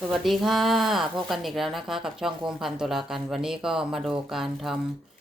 สวัสดีค่ะพบกันอีกแล้วนะคะ กับช่องโคมพันตุลากัน วันนี้ก็มาดูการท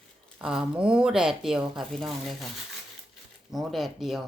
ำหมูแดดเดียวค่ะพี่น้องเลยค่ะหมูแดดเดียว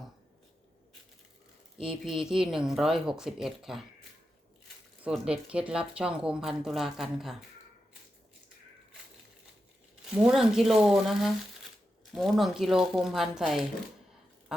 EP ที่หนึ่งร้อยหกสิบเอ็ดค่ะ สูตรเด็ดเคล็ดลับช่องโคมพันตุลากันค่ะ หมูหนึ่งกิโลนะคะ หมูหนึ่งกิโลโคมพันใส่อ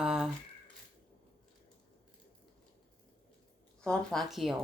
ซอสฟ้าเขียว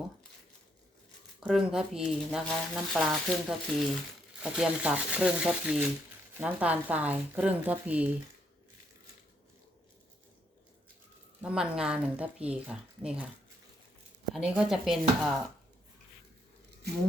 ครึ่งทัพพีนะคะ น้ำปลาครึ่งทัพพีกระเทียมสับครึ่งทัพพี น้ำตาลทรายครึ่งทัพพี น้ำมันงาหนึ่งทัพพีค่ะนี่ค่ะ อันนี้ก็จะเป็นเอ่อหมู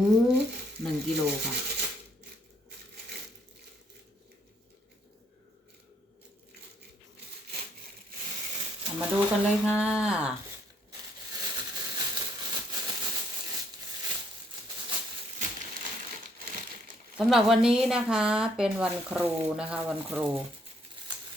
หนึ่งกิโลค่ะมาดูกันเลยค่ะ สำหรับวันนี้นะคะเป็นวันครูนะคะ วันครู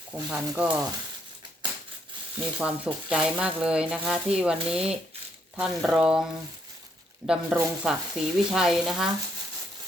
คุมพันก็มีความสุขใจมากเลยนะคะ ที่วันนี้ท่านรองดำรงศักดิ์ศรีวิชัยนะคะ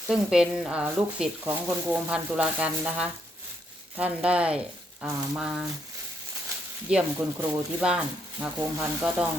ซึ่งเป็นลูกศิษย์ของคุณครูพันตุลากันนะคะ ท่านได้มาเยี่ยมคุณครูที่บ้านนะครูพันก็ต้อง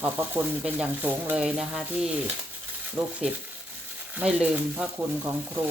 ขอบพระคุณเป็นอย่างสูงเลยนะคะ ที่ลูกศิษย์ ไม่ลืมพระคุณของครู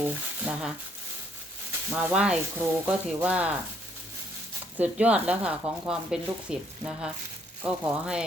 นะคะ มาไหว้ครูก็ถือว่า สุดยอดแล้วค่ะของความเป็นลูกศิษย์นะคะ ก็ขอให้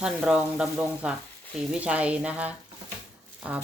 ท่านรองดำรงศักดิ์ศรีวิชัยนะคะ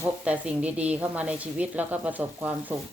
พบแต่สิ่งดีๆ เข้ามาในชีวิตแล้วก็ประสบความสุข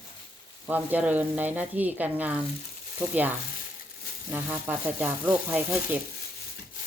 ความเจริญในหน้าที่การงานทุกอย่างนะคะปราศจากโรคภัยไข้เจ็บ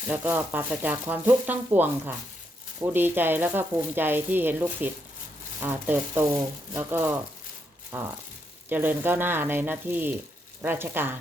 แล้วก็ปราศจากความทุกข์ทั้งปวงค่ะครูดีใจแล้วก็ภูมิใจที่เห็นลูกศิษย์ เติบโตแล้วก็อ่าเจริญก้าวหน้าในหน้าที่ราชการ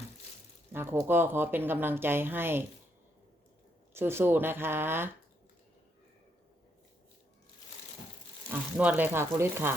นะครูก็ขอเป็นกำลังใจให้สู้ๆนะคะอะนวดเลยค่ะคุณฤทธิ์ขา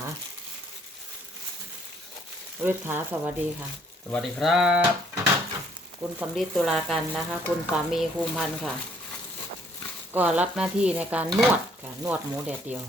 คุณฤทธิ์ขาสวัสดีค่ะ สวัสดีครับ คุณสำลิดตุลากันนะคะ คุณสามีภูมิพันธ์ค่ะ ก็รับหน้าที่ในการนวดค่ะนวดหมูแดดเดียว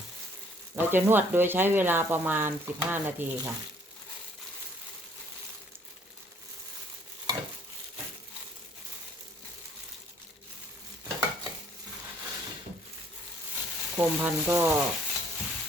เราจะนวดโดยใช้เวลาประมาณ 15 นาทีค่ะ โคมพันก็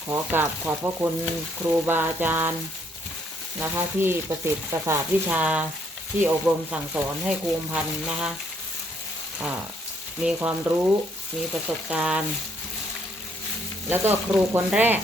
ขอกราบขอบพระคุณครูบาอาจารย์นะคะที่ประสิทธิ์ประสาทวิชาที่อบรมสั่งสอนให้โคมพันนะคะอ่ามีความรู้มีประสบการณ์ แล้วก็ครูคนแรก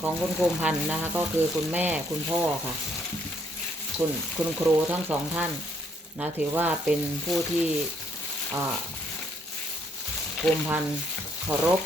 ของคุณโคมพันธ์นะคะ ก็คือคุณแม่คุณพ่อค่ะ คุณคุณครูทั้งสองท่านนะถือว่าเป็นผู้ที่อ่าโคมพันธ์เคารพ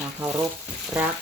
นะเคารพรัก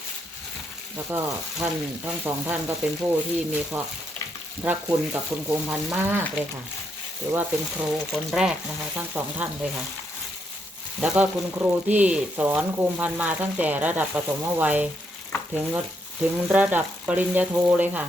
แล้วก็ท่านทั้งสองท่านก็เป็นผู้ที่มีความพระคุณกับคุณโคมพันธ์มากเลยค่ะ ถือว่าเป็นครูคนแรกนะคะ ทั้งสองท่านเลยค่ะ แล้วก็คุณครูที่สอนโคมพันมาตั้งแต่ระดับประถมวัยถึงถึงระดับปริญญาโทเลยค่ะ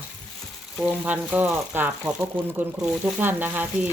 โคมพันก็กราบขอบพระคุณคุณครูทุกท่านนะคะ ที่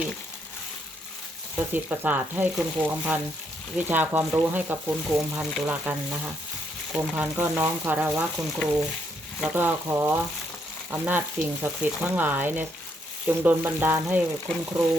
ประสิทธิ์ประสาทให้คุณโคมพันวิชาความรู้ให้กับคุณโคมพันตุลากันนะคะโคมพันก็น้อมคารวะคุณครู แล้วก็ขออำนาจสิ่งศักดิ์สิทธิ์ทั้งหลายเนี่ยจงดลบันดาลให้คุณครู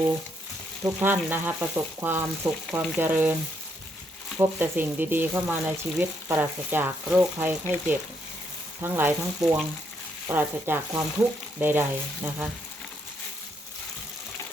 ทุกท่านนะคะ ประสบความสุขความเจริญ พบแต่สิ่งดีๆ เข้ามาในชีวิตปราศจากโรคภัยไข้เจ็บ ทั้งหลายทั้งปวง ปราศจากความทุกข์ใด ๆนะคะ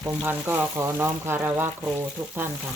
ผมพันธ์ก็ขอน้อมคารวะครูทุกท่านค่ะ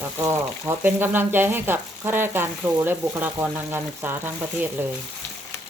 แล้วก็ขอเป็นกำลังใจให้กับข้าราชการครูและบุคลากรทางการศึกษาทั้งประเทศเลย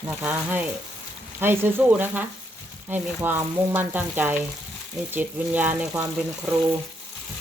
นะคะ ให้ให้สู้ๆนะคะ ให้มีความมุ่งมั่นตั้งใจ มีจิตวิญญาณในความเป็นครู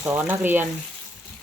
สอนนักเรียน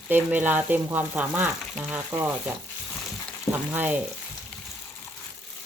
เต็มเวลาเต็มความสามารถนะคะ ก็จะทำให้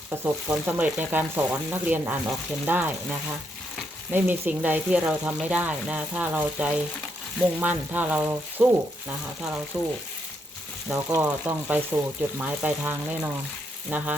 ประสบผลสำเร็จในการสอนนักเรียนอ่านออกเขียนได้นะคะ ไม่มีสิ่งใดที่เราทำไม่ได้นะ ถ้าเราใจมุ่งมั่น ถ้าเราสู้นะคะ ถ้าเราสู้ เราก็ต้องไปสู่จุดหมายปลายทางแน่นอนนะคะ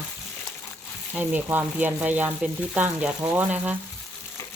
ให้มีความเพียรพยายามเป็นที่ตั้ง อย่าท้อนะคะ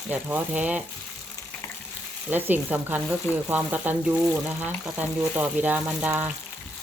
อย่าท้อแท้ และสิ่งสำคัญก็คือความกตัญญูนะคะกตัญญูต่อบิดามารดา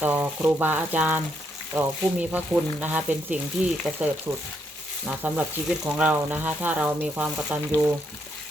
ต่อครูบาอาจารย์ ต่อผู้มีพระคุณนะคะเป็นสิ่งที่ประเสริฐสุดนะสำหรับชีวิตของเรานะคะถ้าเรามีความกตัญญู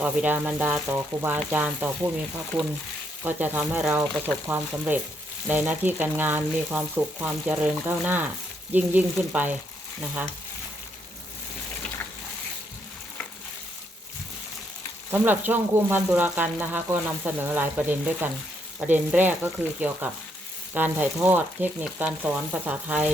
ต่อบิดามารดา ต่อครูบาอาจารย์ ต่อผู้มีพระคุณ ก็จะทำให้เราประสบความสำเร็จ ในหน้าที่การงานมีความสุขความเจริญก้าวหน้า ยิ่งยิ่งขึ้นไปนะคะ สำหรับช่องคุมพันธุรากันนะคะ ก็นำเสนอหลายประเด็นด้วยกัน ประเด็นแรกก็คือเกี่ยวกับการถ่ายทอดเทคนิคการสอนภาษาไทย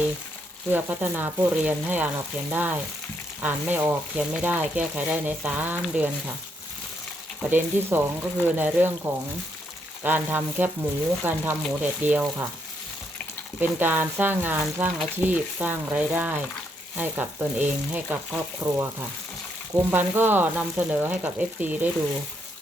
เพื่อพัฒนาผู้เรียนให้อ่านออกเขียนได้ อ่านไม่ออกเขียนไม่ได้ แก้ไขได้ในสามเดือนค่ะ ประเด็นที่สองก็คือในเรื่องของการทำแคบหมู การทำหมูแดดเดียวค่ะ เป็นการสร้างงานสร้างอาชีพสร้างไรายได้ ให้กับตนเองให้กับครอบครัวค่ะ คุมพันก็นำเสนอให้กับ FC ได้ดู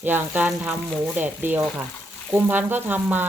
อย่างการทำหมูแดดเดียวค่ะคุมพันก็ทำมา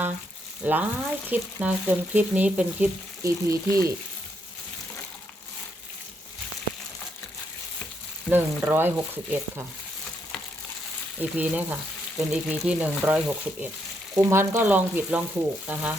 หลายคลิปนะจนคลิปนี้เป็นคลิป EP ที่หนึ่งร้อยหกสิบเอ็ดค่ะ EP เนี่ยค่ะ เป็น EP ที่หนึ่งร้อยหกสิบเอ็ดคุมพันก็ลองผิดลองถูกนะคะ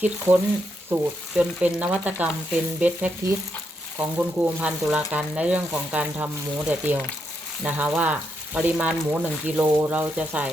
คิดค้นสูตรจนเป็นนวัตกรรมเป็นเบสแพ c ทิส ของคุณครูพันตุลาการในเรื่องของการทำหมูแดดเดียวนะคะว่าปริมาณหมูหนึ่งกิโลเราจะใส่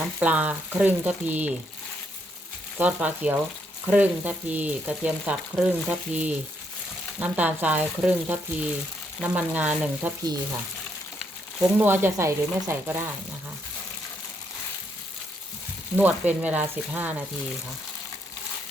น้ำปลาครึ่งทัพีซอสปลาเขียวครึ่งทัพีกระเทียมสับครึ่งทัพีน้ำตาลทรายครึ่งทัพีน้ำมันงาหนึ่งทัพพีค่ะผงนัวจะใส่หรือไม่ใส่ก็ได้นะคะ นวดเป็นเวลาสิบห้านาทีค่ะ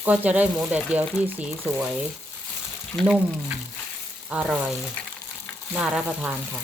ก็จะได้หมูแดดเดียวที่สีสวย นุ่ม อร่อย น่ารับประทานค่ะ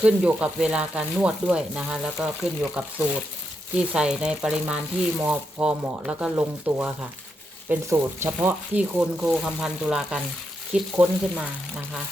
ขึ้นอยู่กับเวลาการนวดด้วยนะคะ แล้วก็ขึ้นอยู่กับสูตรที่ใส่ในปริมาณที่มอพอเหมาะแล้วก็ลงตัวค่ะ เป็นสูตรเฉพาะที่คุณครูคำพันธ์ตุลากันคิดค้นขึ้นมานะคะ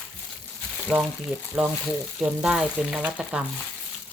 ลองผิดลองถูกจนได้เป็นนวัตกรรม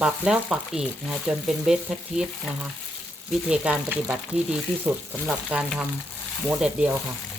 ปรับแล้วปรับอีกนะจนเป็นเบสแพคทิสนะคะ วิธีการปฏิบัติที่ดีที่สุดสำหรับการทำหมูแดดเดียวค่ะ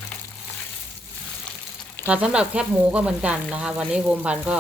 ค่ะสำหรับแคบหมูก็เหมือนกันนะคะ วันนี้โฮมพันก็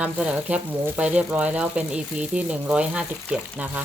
นำเสนอแคบหมูไปเรียบร้อยแล้วเป็น EP ที่หนึ่งร้อยห้าสิบเจ็ดนะคะ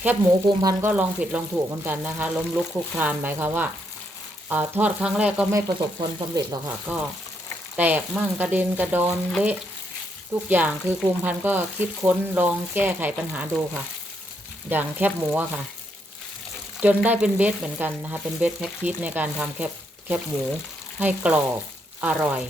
แคบหมูภูมิพันธ์ก็ลองผิดลองถูกเหมือนกันนะคะ ล้มลุกคลุกคลานหมายความว่าอทอดครั้งแรกก็ไม่ประสบผลสำเร็จหรอกค่ะ ก็แตกมั่งกระเด็นกระดอนเละทุกอย่างคือภูมิพันธ์ก็คิดค้นลองแก้ไขปัญหาดูค่ะ อย่างแคบหมูค่ะ จนได้เป็นเบสเหมือนกันนะคะ เป็นเบสแพ็กทิสในการทำแคบแคบหมูให้กรอบ อร่อย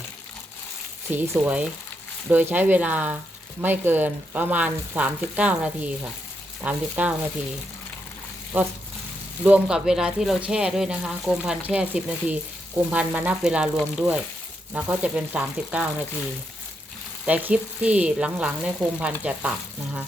สีสวย โดยใช้เวลาไม่เกินประมาณ 39 นาทีค่ะ 39 นาที ก็รวมกับเวลาที่เราแช่ด้วยนะคะกุมพันแช่ 10 นาทีกุมพันมานับเวลารวมด้วย แล้วก็จะเป็น 39 นาที แต่คลิปที่หลังๆในคุมพันจะตัดนะคะ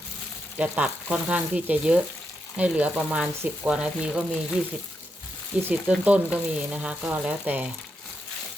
จะตัดค่อนข้างที่จะเยอะให้เหลือประมาณ 10 กว่านาทีก็มี 20 20 ต้นๆก็มีนะคะ ก็แล้วแต่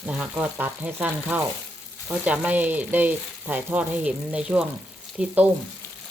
นะคะก็ตัดให้สั้นเข้า ก็จะไม่ได้ถ่ายทอดให้เห็นในช่วงที่ต้ม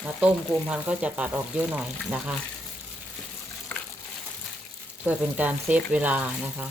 นะต้มคูมพันก็จะตัดออกเยอะหน่อยนะคะ เพื่อเป็นการเซฟเวลานะคะ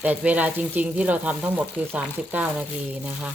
แต่เวลาจริง ๆ ที่เราทำทั้งหมดคือ 39 นาทีนะคะ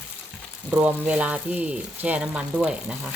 รวมเวลาที่แช่น้ำมันด้วยนะคะ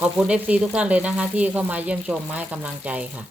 ขอบคุณ FC ทุกท่านเลยนะคะ ที่เข้ามาเยี่ยมชมมาให้กำลังใจค่ะ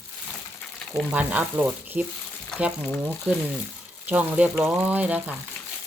คุมพันอัปโหลดคลิปแคบหมูขึ้น ช่องเรียบร้อยแล้วค่ะ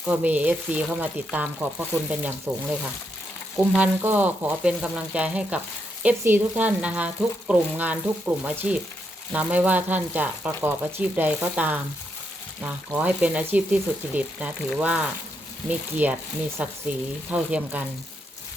ก็มี FC เข้ามาติดตามขอบพระคุณเป็นอย่างสูงเลยค่ะ กุมพันธ์ก็ขอเป็นกำลังใจให้กับ FC ทุกท่านนะคะ ทุกกลุ่มงานทุกกลุ่มอาชีพนะไม่ว่าท่านจะประกอบอาชีพใดก็ตามนะขอให้เป็นอาชีพที่สุจริตนะถือว่ามีเกียรติมีศักดิ์ศรีเท่าเทียมกัน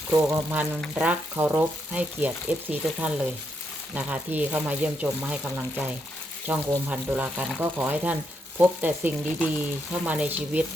ครูกุมพันธ์รักเคารพให้เกียรติ FC ทุกท่านเลยนะคะ ที่เข้ามาเยี่ยมชมมาให้กำลังใจ ช่องโกมพันธ์ตุลาการก็ขอให้ท่าน พบแต่สิ่งดีๆ เข้ามาในชีวิต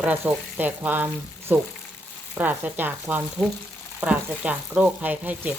ประสบแต่ความสุข ปราศจากความทุกข์ ปราศจากโรคภัยไข้เจ็บ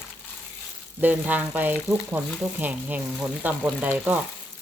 เดินทางไปทุกหนทุกแห่งแห่งหนตำบลใดก็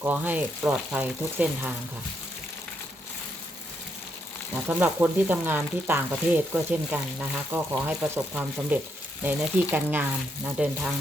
ขอให้ปลอดภัยทุกเส้นทางค่ะนะสำหรับคนที่ทำงานที่ต่างประเทศก็เช่นกันนะคะ ก็ขอให้ประสบความสำเร็จในหน้าที่การงานนะเดินทาง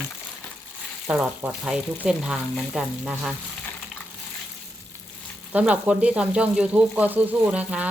ตลอดปลอดภัยทุกเส้นทางเหมือนกันนะคะ สำหรับคนที่ทำช่อง YouTube ก็สู้ๆนะคะ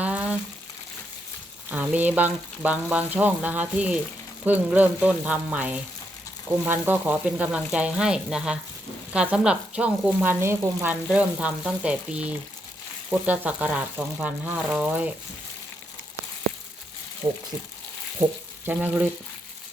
อ่ามีบางบางบางช่องนะคะ ที่เพิ่งเริ่มต้นทำใหม่คุมพันธ์ก็ขอเป็นกำลังใจให้นะคะค่ะสำหรับช่องคุมพันธ์นี้คุมพันธ์เริ่มทำตั้งแต่ปีพุทธศักราชหกสิบหกใช่ไหมคุณฤทธิ์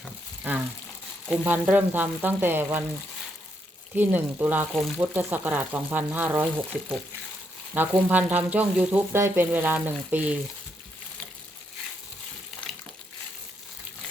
ครับ อ่ากุมพันธ์เริ่มทำตั้งแต่วันที่หนึ่งตุลาคมพุทธศักราชสองพั นาร้อยหกสิบหกนะกุมพันธ์ทำช่อง YouTube ได้เป็นเวลาหนึ่งปี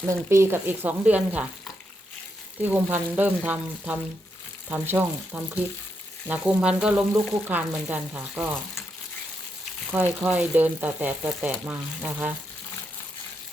หนึ่งปีกับอีกสองเดือนค่ะ ที่กุมพันธ์เริ่มทำทำทำช่องทำคลิปนะกุมพันธ์ก็ล้มลุกคลุกคานเหมือนกันค่ะ ก็ ค่อยๆเดินแต่แต่แต่แต่มานะคะ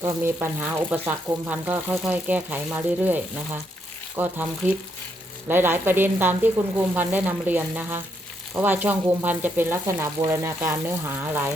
ก็มีปัญหาอุปสรรคคุมพันธ์ก็ค่อยๆ แก้ไขมาเรื่อยๆนะคะ ก็ทำคลิปหลาย ๆ ประเด็นตามที่คุณคุมพันธ์ได้นำเรียนนะคะ ราะว่าช่องคุมพันธ์จะเป็นลักษณะบูรณาการเนื้อหาหลา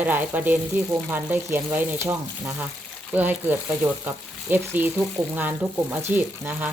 ยหลาย ๆ ประเด็นที่คุมพันธ์ได้เขียนไว้ในช่องนะคะ เพื่อให้เกิดประโยชน์กับ FC ทุกกลุ่มงานทุกกลุ่มอาชีพนะคะ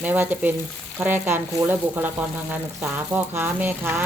ไม่ว่าจะเป็นข้าราชการครูและบุคลากรทางการศึกษาพ่อค้าแม่ค้า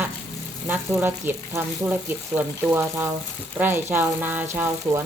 นักธุรกิจทำธุรกิจส่วนตัวชาวไร่ชาวนาชาวสวน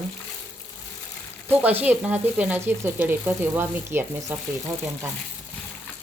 ทุกอาชีพนะคะที่เป็นอาชีพสุจริตก็ถือว่ามีเกียรติมีศักดิ์ศรีเท่าเทียมกัน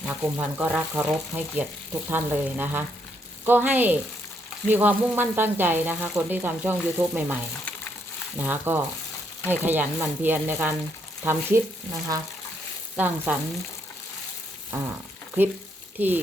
นะกุมพันธ์ก็รักเคารพให้เกียรติทุกท่านเลยนะคะ ก็ให้มีความมุ่งมั่นตั้งใจนะคะ คนที่ทำช่อง YouTube ใหม่ ๆ นะคะ ก็ให้ขยันหมั่นเพียรในการทำคลิปนะคะสร้างสรรค์คลิปที่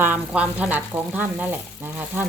ตามความถนัดของท่านนั่นแหละนะคะ ท่าน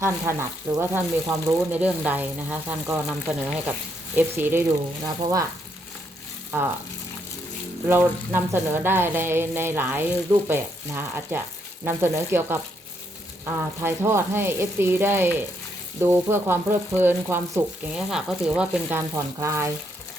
ท่านถนัดหรือว่าท่านมีความรู้ในเรื่องใดนะคะ ท่านก็นำเสนอให้กับ FC ได้ดูนะเพราะว่าเอ่อเรานำเสนอได้ในในหลายรูปแบบนะคะอาจจะ นำเสนอเกี่ยวกับถ่ายทอดให้ FC ได้ดูเพื่อความเพลิดเพลินความสุขอย่างเงี้ยค่ะ ก็ถือว่าเป็นการผ่อนคลาย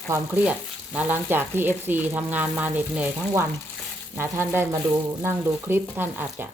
ความเครียดนะหลังจากที่ FC ทำงานมาเหน็ดเหนื่อยทั้งวันนะท่านได้มาดูนั่งดูคลิปท่านอาจจะ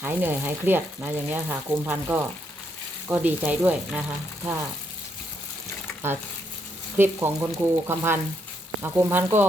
หายเหนื่อยหายเครียดนะอย่างเงี้ยค่ะคุมพันก็ก็ดีใจด้วยนะคะถ้าคลิปของคุณครูคำพันครูคำพันก็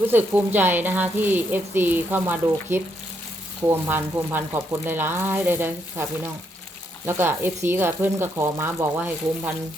รู้สึกภูมิใจนะคะที่ FC เข้ามาดูคลิป ครูคำพันธ์ครูคำพันธ์ขอบคุณหลายๆเลยเลยค่ะพี่น้อง แล้วก็ FC กับเพื่อนก็ขอมาบอกว่าให้ครูคำพันธ์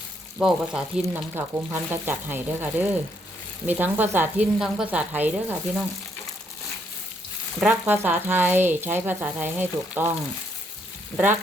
บอกภาษาทินนำค่ะครูคำพันธ์ก็จัดให้เด้อค่ะ เด้อมีทั้งภาษาทินทั้งภาษาไทยเด้อค่ะพี่น้อง รักภาษาไทยใช้ภาษาไทยให้ถูกต้อง รัก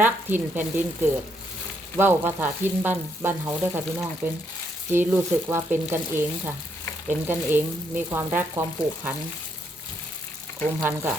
รักถิ่นแผ่นดินเกิดเว้าภาษาทินบ้านบ้านเฮาได้ค่ะพี่น้องเป็นที่รู้สึกว่าเป็นกันเองค่ะ เป็นกันเองมีความรักความผูกพัน คุมพันกับ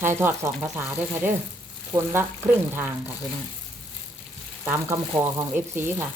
ชายทอดสองภาษาด้วยค่ะเด้อคนละครึ่งทางค่ะพี่น้องตามคำขอของเอฟซีค่ะ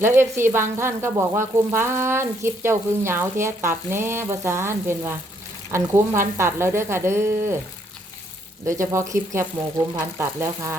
แล้วเอฟซีบางท่านก็บอกว่าคุมพันคลิปเจ้าคือเหงาแท้ตัดแน่ประสานเป็นว่า อันคุ้มพันตัดแล้วเด้อค่ะเด้อโดยเฉพาะคลิปแคปหมูคุ้มพันตัดแล้วค่ะ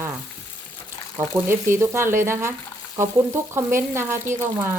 ขอบคุณ FC ทุกท่านเลยนะคะ ขอบคุณทุกคอมเมนต์นะคะ ที่เข้ามา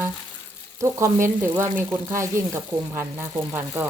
ทุกคอมเมนต์ถือว่ามีคุณค่ายิ่งกับโคมพันนะโคมพันก็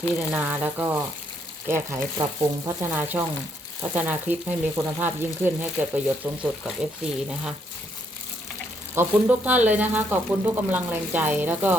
พิจารณาแล้วก็แก้ไขปรับปรุงพัฒนาช่องพัฒนาคลิปให้มีคุณภาพยิ่งขึ้น ให้เกิดประโยชน์สูงสุดกับ FC นะคะ ขอบคุณทุกท่านเลยนะคะ ขอบคุณทุกกำลังแรงใจ แล้วก็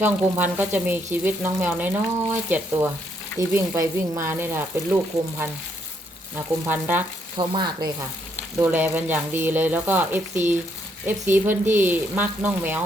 ช่องโคมพันธ์ก็จะมีชีวิตน้องแมวน้อยๆเจ็ดตัว ที่วิ่งไปวิ่งมานี่แหละเป็นลูกโคมพันธ์นะโคมพันธ์รักเขามากเลยค่ะ ดูแลเป็นอย่างดีเลย แล้วก็เอฟซีเพื่อนที่มักน้องแมว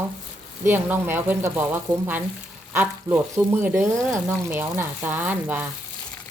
เลี้ยงน้องแมวเพื่อนก็บอกว่าคุ้มพันธ์ อัพโหลดสู้มือเด้อน้องแมวน่ะซานว่า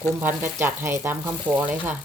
คุ้มพันธ์ก็จัดให้ตามคำขอเลยค่ะ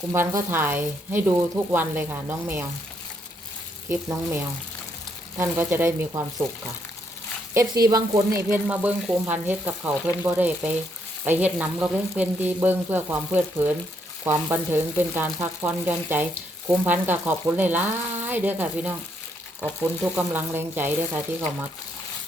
คุ้มพันธ์ก็ถ่ายให้ดูทุกวันเลยค่ะ น้องแมว คลิปน้องแมว ท่านก็จะได้มีความสุขค่ะเอฟซีบางคนนี่เพื่อนมาเบิ้งคุ้มพันธ์เฮ็ดกับเขาเพื่อนบ่ได้ไป ไปเฮ็ดน้ำหรอกเลยเพื่อนที่เบิ้งเพื่อความเพลิดเพลิน ความบันเทิงเป็นการพักผ่อนย่อนใจคุมพันกับขอบคุณหลายๆเด้อค่ะพี่น้องขอบคุณทุกกำลังแรงใจเด้อค่ะที่เขามา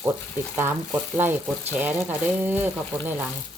กดติดตามกดไลค์กดแชร์ด้อค่ะเด้อขอบคุณหลายๆ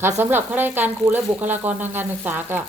ค่ะสำหรับข้าราชการครูและบุคลากรทางการศึกษาก็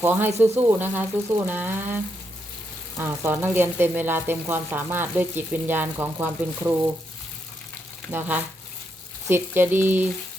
ขอให้สู้ๆนะคะ สู้ๆนะอสอนนักเรียนเต็มเวลาเต็มความสามารถด้วยจิตวิญญาณของความเป็นครูนะคะสิทธิ์จะดี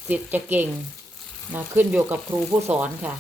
สิทธิ์จะเก่งนะขึ้นอยู่กับครูผู้สอนค่ะ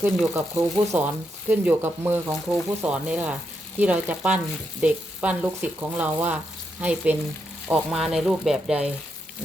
ขึ้นอยู่กับครูผู้สอน ขึ้นอยู่กับมือของครูผู้สอนนี่แหละค่ะ ที่เราจะปั้นเด็กปั้นลูกศิษย์ของเราว่าให้เป็นออกมาในรูปแบบใด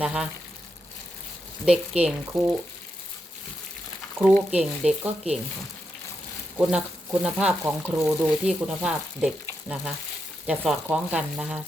นะคะ เด็กเก่งครูครูเก่งเด็กก็เก่งค่ะคุณคุณภาพของครูดูที่คุณภาพเด็กนะคะ จะสอดคล้องกันนะคะ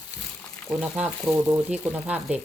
คุณภาพครูดูที่คุณภาพเด็ก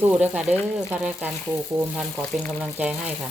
สู้ๆด้วยค่ะเด้อข้าราชการครูครูพันขอเป็นกำลังใจให้ค่ะ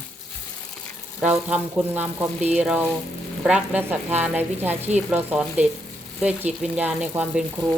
เราทำคุณงามความดีเรารักและศรัทธาในวิชาชีพเราสอนเด็ก ด้วยจิตวิญญาณในความเป็นครู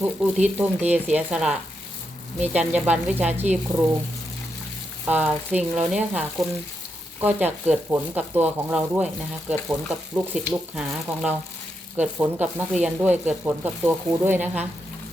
ทุกอุทิศทุ่มเทเสียสละ มีจรรยาบรรณวิชาชีพครูสิ่งเหล่านี้ค่ะคุณก็จะเกิดผลกับตัวของเราด้วยนะคะ เกิดผลกับลูกศิษย์ลูกหาของเรา เกิดผลกับนักเรียนด้วย เกิดผลกับตัวครูด้วยนะคะ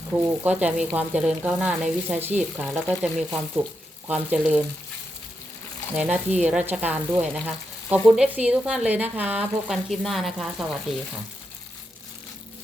ครูก็จะมีความเจริญก้าวหน้าในวิชาชีพค่ะ แล้วก็จะมีความสุขความเจริญ ในหน้าที่ราชการด้วยนะคะ ขอบคุณ FC ทุกท่านเลยนะคะ พบกันคลิปหน้านะคะ สวัสดีค่ะ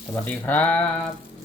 สวัสดีครับ